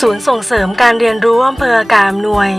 ศูนย์ส่งเสริมการเรียนรู้อำเภออากาศอำนวย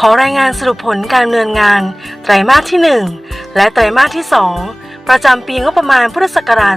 ขอรายงานสรุปผลการดำเนินงาน ไตรมาสที่ 1 และไตรมาสที่ 2 ประจำปีงบประมาณพุทธศักราช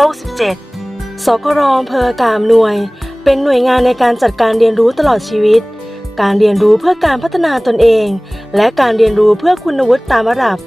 2567 สกรอำเภออากาศอำนวย เป็นหน่วยงานในการจัดการเรียนรู้ตลอดชีวิต การเรียนรู้เพื่อการพัฒนาตนเอง และการเรียนรู้เพื่อคุณวุฒิตามระดับ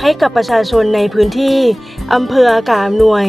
ให้กับประชาชนในพื้นที่อำเภออากาศอำนวย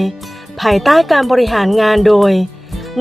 ภายใต้การบริหารงานโดย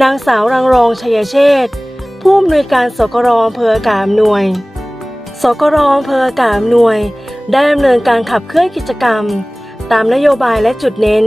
นางสาวรังรองชัยเชษฐ์ผู้อำนวยการสกรอำเภอกาศอำนวย สกรอำเภอกาศอำนวย ได้ดำเนินการขับเคลื่อนกิจกรรม ตามนโยบายและจุดเน้น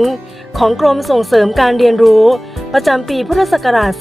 ของกรมส่งเสริมการเรียนรู้ ประจำปีพุทธศักราช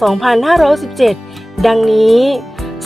2517 ดังนี้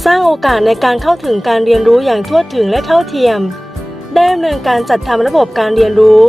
สร้างโอกาสในการเข้าถึงการเรียนรู้อย่างทั่วถึงและเท่าเทียม ได้ดำเนินการจัดทำระบบการเรียนรู้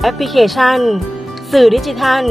แอปพลิเคชัน สื่อดิจิทัล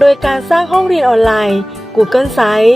โดยการสร้างห้องเรียนออนไลน์ Google Site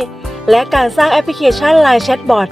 และการสร้างแอปพลิเคชัน Line Chatbot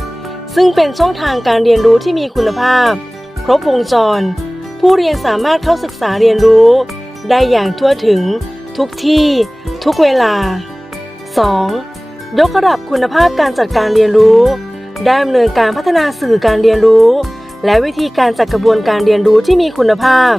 ซึ่งเป็นช่องทางการเรียนรู้ที่มีคุณภาพ ครบวงจร ผู้เรียนสามารถเข้าศึกษาเรียนรู้ ได้อย่างทั่วถึง ทุกที่ ทุกเวลา 2. ยกระดับคุณภาพการจัดการเรียนรู้ ได้ดำเนินการพัฒนาสื่อการเรียนรู้ และวิธีการจัดกระบวนการเรียนรู้ที่มีคุณภาพ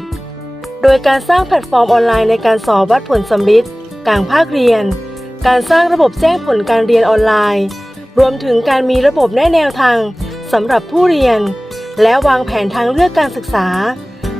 โดยการสร้างแพลตฟอร์มออนไลน์ในการสอบวัดผลสำลิดกลางภาคเรียน การสร้างระบบแจ้งผลการเรียนออนไลน์ รวมถึงการมีระบบแนะแนวทางสำหรับผู้เรียน และวางแผนทางเลือกการศึกษา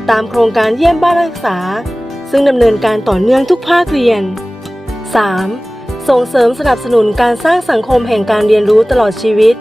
ตามโครงการเยี่ยมบ้านนักศึกษา ซึ่งดำเนินการต่อเนื่องทุกภาคเรียน 3. ส่งเสริมสนับสนุนการสร้างสังคมแห่งการเรียนรู้ตลอดชีวิต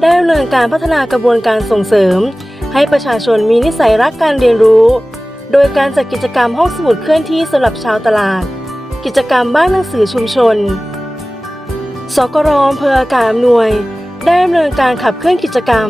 ได้ดำเนินการพัฒนากระบวนการส่งเสริม ให้ประชาชนมีนิสัยรักการเรียนรู้ โดยการจัดกิจกรรมห้องสมุดเคลื่อนที่สำหรับชาวตลาด กิจกรรมบ้านหนังสือชุมชน สกรอำเภออากาศอำนวย ได้ดำเนินการขับเคลื่อนกิจกรรม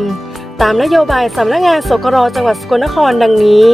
ตามนโยบายสำนักงานสกรจังหวัดสกลนครดังนี้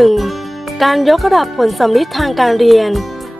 1. การยกระดับผลสำลิดทางการเรียน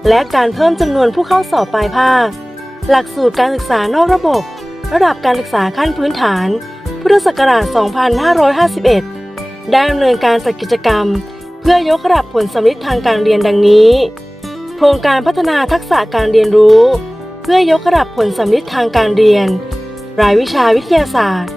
และการเพิ่มจำนวนผู้เข้าสอบปลายภาค หลักสูตรการศึกษานอกระบบ ระดับการศึกษาขั้นพื้นฐาน พุทธศักราช 2551 ได้ดำเนินการจัดกิจกรรม เพื่อยกระดับผลสำลิดทางการเรียนดังนี้ ครงการพัฒนาทักษะการเรียนรู้ เพื่อยกระดับผลสำลิดทางการเรียน รายวิชาวิทยาศาสตร์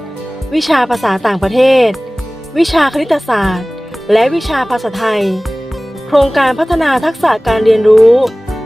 วิชาภาษาต่างประเทศ วิชาคณิตศาสตร์ และวิชาภาษาไทย โครงการพัฒนาทักษะการเรียนรู้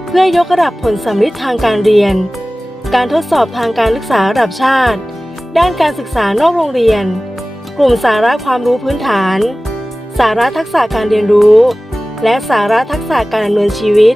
เพื่อยกระดับผลสำลิดทางการเรียน การทดสอบทางการศึกษาระดับชาติ ด้านการศึกษานอกโรงเรียน กลุ่มสาระความรู้พื้นฐาน สาระทักษะการเรียนรู้ และสาระทักษะการดำเนินชีวิต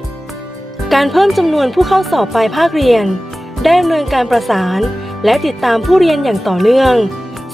การเพิ่มจำนวนผู้เข้าสอบปลายภาคเรียน ได้ดำเนินการประสาน และติดตามผู้เรียนอย่างต่อเนื่อง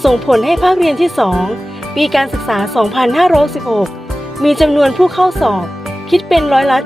ส่งผลให้ภาคเรียนที่ 2 ปีการศึกษา 2516 มีจำนวนผู้เข้าสอบ คิดเป็นร้อยละ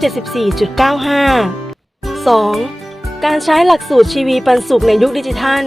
74.95 2. การใช้หลักสูตรชีวีปันสุขในยุคดิจิทัล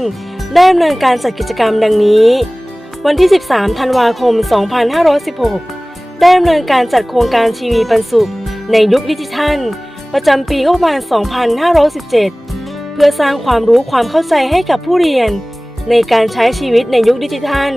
ได้ดำเนินการจัดกิจกรรมดังนี้ วันที่ 13 ธันวาคม 2516 ได้ดำเนินการจัดโครงการชีวีปันสุขในยุคดิจิทัล ประจำปีงบประมาณ 2517 เพื่อสร้างความรู้ความเข้าใจให้กับผู้เรียน ในการใช้ชีวิตในยุคดิจิทัล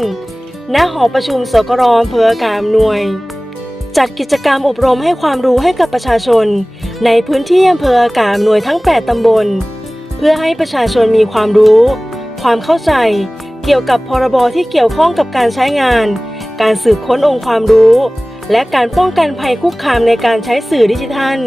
ณ หอประชุมสกรอำเภออากาศอำนวย จัดกิจกรรมอบรมให้ความรู้ให้กับประชาชน ในพื้นที่อำเภออากาศอำนวยทั้ง 8 ตำบล เพื่อให้ประชาชนมีความรู้ ความเข้าใจ เกี่ยวกับพรบที่เกี่ยวข้องกับการใช้งาน การสืบค้นองค์ความรู้ และการป้องกันภัยคุกคามในการใช้สื่อดิจิทัล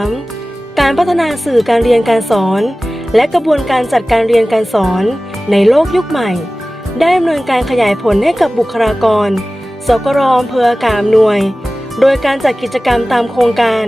3. การพัฒนาสื่อการเรียนการสอน และกระบวนการจัดการเรียนการสอน ในโลกยุคใหม่ ได้ดำเนินการขยายผลให้กับบุคลากร สกรอำเภออากาศอำนวย โดยการจัดกิจกรรมตามโครงการ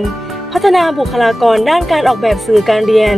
พัฒนาบุคลากรด้านการออกแบบสื่อการเรียน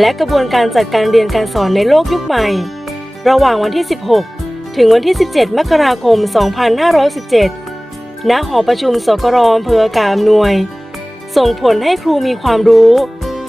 และกระบวนการจัดการเรียนการสอนในโลกยุคใหม่ ระหว่างวันที่ 16 ถึงวันที่ 17 มกราคม 2517 ณหอประชุมสกรอำเภออากาศอำนวย ส่งผลให้ครูมีความรู้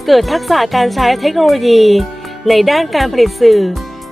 เกิดทักษะการใช้เทคโนโลยี ในด้านการผลิตสื่อ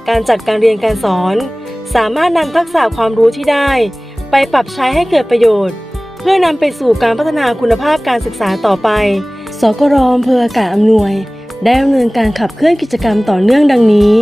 การจัดการเรียนการสอน สามารถนำทักษะความรู้ที่ได้ ไปปรับใช้ให้เกิดประโยชน์ เพื่อนำไปสู่การพัฒนาคุณภาพการศึกษาต่อไป สกรอำเภออากาศอำนวย ได้ดำเนินการขับเคลื่อนกิจกรรมต่อเนื่องดังนี้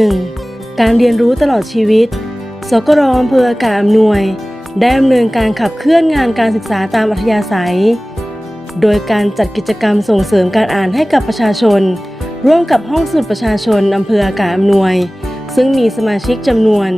1. การเรียนรู้ตลอดชีวิต สกรอำเภออากาศอำนวย ได้ดำเนินการขับเคลื่อนงานการศึกษาตามอัธยาศัย โดยการจัดกิจกรรมส่งเสริมการอ่านให้กับประชาชน ร่วมกับห้องสมุดประชาชนอำเภออากาศอำนวย ซึ่งมีสมาชิกจำนวน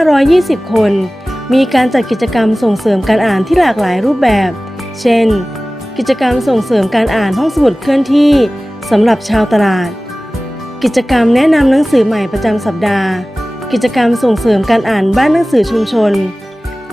2,520 คน มีการจัดกิจกรรมส่งเสริมการอ่านที่หลากหลายรูปแบบ เช่น กิจกรรมส่งเสริมการอ่านห้องสมุดเคลื่อนที่สำหรับชาวตลาด กิจกรรมแนะนำหนังสือใหม่ประจำสัปดาห์ กิจกรรมส่งเสริมการอ่านบ้านหนังสือชุมชน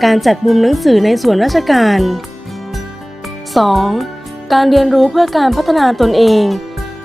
การจัดมุมหนังสือในส่วนราชการ 2. การเรียนรู้เพื่อการพัฒนาตนเอง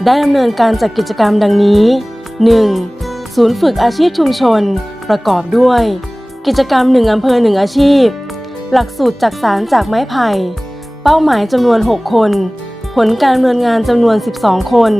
ได้ดำเนินการจัดกิจกรรมดังนี้ 1. ศูนย์ฝึกอาชีพชุมชน ประกอบด้วย กิจกรรม 1อำเภอ 1 อาชีพ หลักสูตรจักสารจากไม้ไผ่ เป้าหมายจำนวน 6 คน ผลการดำเนินงานจำนวน 12 คน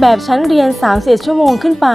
แบบชั้นเรียน31ชั่วโมงขึ้นไป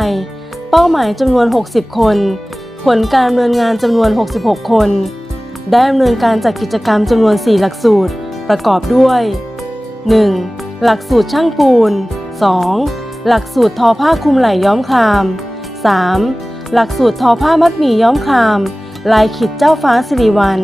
เป้าหมายจำนวน 60 คน ผลการดำเนินงานจำนวน 66 คน ได้ดำเนินการจัดกิจกรรมจำนวน 4 หลักสูตร ประกอบด้วย 1. หลักสูตรช่างปูน 2. หลักสูตรทอผ้าคลุมไหล่ย้อมคราม 3. หลักสูตรทอผ้ามัดหมี่ย้อมคราม ลายขิดเจ้าฟ้าสิริวัล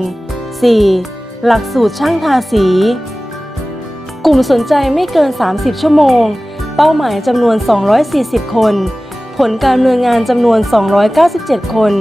4. หลักสูตรช่างทาสี กลุ่มสนใจไม่เกิน 30 ชั่วโมง เป้าหมายจำนวน 240 คน ผลการดำเนินงานจำนวน 297 คน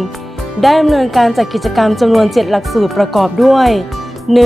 ได้ดำเนินการจัดกิจกรรมจำนวน 7 หลักสูตรประกอบด้วย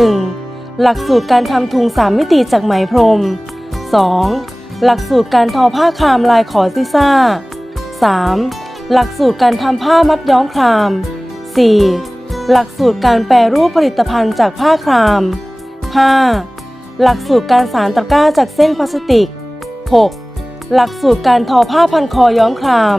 1. หลักสูตรการทำทุง 3 มิติจากไหมพรม 2. หลักสูตรการทอผ้าครามลายขอซิซ่า 3. หลักสูตรการทำผ้ามัดย้อมคราม 4. หลักสูตรการแปรรูปผลิตภัณฑ์จากผ้าคราม 5. หลักสูตรการสารตะกร้าจากเส้นพลาสติก 6. หลักสูตรการทอผ้าพันคอย้อมคราม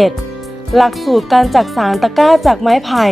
7. หลักสูตรการจักสารตะกร้าจากไม้ไผ่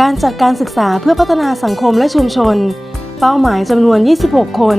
การจัดการศึกษาเพื่อพัฒนาสังคมและชุมชน เป้าหมายจำนวน 26 คน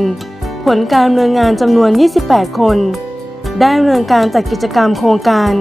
ผลการดำเนินงานจำนวน 28 คน ได้ดำเนินการจัดกิจกรรมโครงการ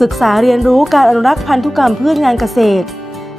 ศึกษาเรียนรู้การอนุรักษ์พันธุกรรมพืชงานเกษตร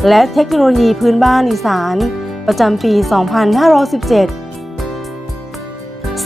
และเทคโนโลยีพื้นบ้านอีสาน ประจำปี 2517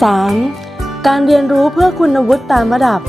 3. การเรียนรู้เพื่อคุณวุฒิตามระดับ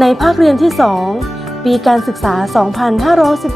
ในภาคเรียนที่ 2 ปีการศึกษา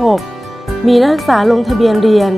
2516 มีนักศึกษาลงทะเบียนเรียน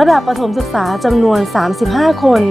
ระดับประถมศึกษาจำนวน 35 คน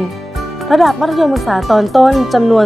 ระดับมัธยมศึกษาตอนต้นจำนวน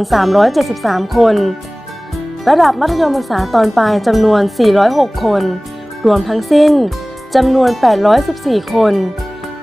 373 คน ระดับมัธยมศึกษาตอนปลายจำนวน 406 คน รวมทั้งสิ้นจำนวน 814 คน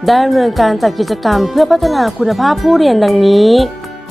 ได้ดำเนินการจัดกิจกรรมเพื่อพัฒนาคุณภาพผู้เรียนดังนี้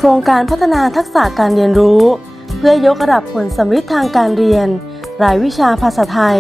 โครงการพัฒนาทักษะการเรียนรู้ เพื่อยกระดับผลสำฤทธิ์ทางการเรียน รายวิชาภาษาไทย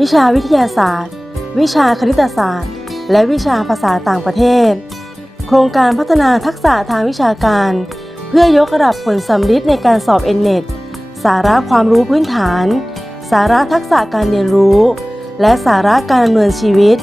วิชาวิทยาศาสตร์ วิชาคณิตศาสตร์ และวิชาภาษาต่างประเทศ โครงการพัฒนาทักษะทางวิชาการ เพื่อยกระดับผลสำฤทธิ์ในการสอบเอ็นเน็ตสาระความรู้พื้นฐาน สาระทักษะการเรียนรู้ และสาระการดำเนินชีวิต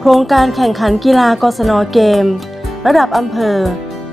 โครงการแข่งขันกีฬากศนเกม ระดับอำเภอ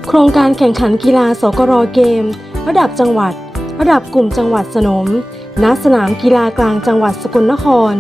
โครงการแข่งขันกีฬาสกรเกม ระดับจังหวัด ระดับกลุ่มจังหวัดสนม ณ สนามกีฬากลางจังหวัดสกลนคร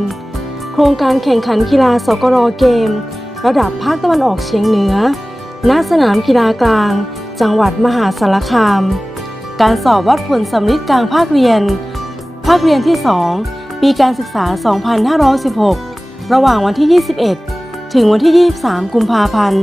โครงการแข่งขันกีฬาสกรเกม ระดับภาคตะวันออกเฉียงเหนือ ณ สนามกีฬากลาง จังหวัดมหาสารคาม การสอบวัดผลสำลิดกลางภาคเรียน ภาคเรียนที่ 2 ปีการศึกษา 2516 ระหว่างวันที่ 21 ถึงวันที่ 23 กุมภาพันธ์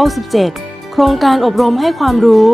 2517 โครงการอบรมให้ความรู้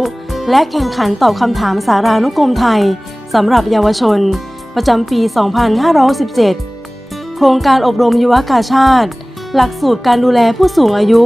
และแข่งขันตอบคำถามสารานุกรมไทยสำหรับเยาวชน ประจำปี 2517 โครงการอบรมยุวกาชาติ หลักสูตรการดูแลผู้สูงอายุ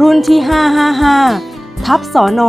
รุ่นที่ 555 ทับสอนอ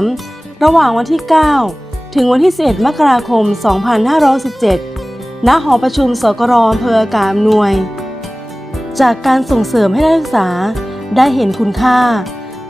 13 ระหว่างวันที่ 9 ถึงวันที่ 11 มกราคม 2517 ณ หอประชุมสกรอำเภออากาศอำนวย จากการส่งเสริมให้นักศึกษาได้เห็นคุณค่า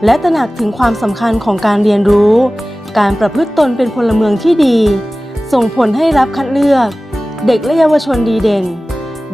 และตระหนักถึงความสำคัญของการเรียนรู้ การประพฤติตนเป็นพลเมืองที่ดี ส่งผลให้รับคัดเลือก เด็กและเยาวชนดีเด่น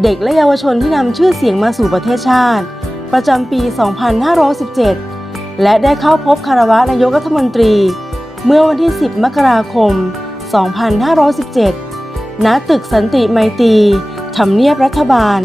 เด็กและเยาวชนที่นำชื่อเสียงมาสู่ประเทศชาติ ประจำปี 2517 และได้เข้าพบคารวะนายกรัฐมนตรี เมื่อวันที่ 10 มกราคม 2517 ณ ตึกสันติไมตรีทำเนียบรัฐบาล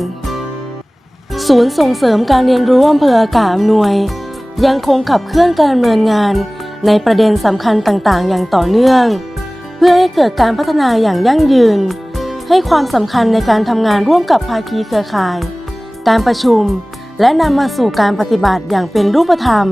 ศูนย์ส่งเสริมการเรียนรู้อำเภออากาศอำนวย ยังคงขับเคลื่อนการดำเนินงาน ในประเด็นสำคัญต่างๆ อย่างต่อเนื่อง เพื่อให้เกิดการพัฒนาอย่างยั่งยืน ให้ความสำคัญในการทำงานร่วมกับภาคีเครือข่าย การประชุมและนำมาสู่การปฏิบัติอย่างเป็นรูปธรรม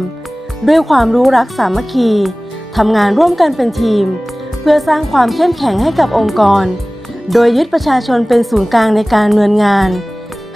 ด้วยความรู้รักสามัคคีทำงานร่วมกันเป็นทีม เพื่อสร้างความเข้มแข็งให้กับองค์กร โดยยึดประชาชนเป็นศูนย์กลางในการดำเนินงาน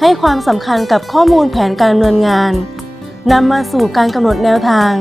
ให้ความสำคัญกับข้อมูลแผนการดำเนินงาน นำมาสู่การกำหนดแนวทาง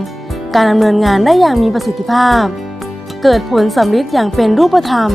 การดำเนินงานได้อย่างมีประสิทธิภาพ เกิดผลสำลิดอย่างเป็นรูปธรรม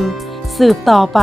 สืบต่อไป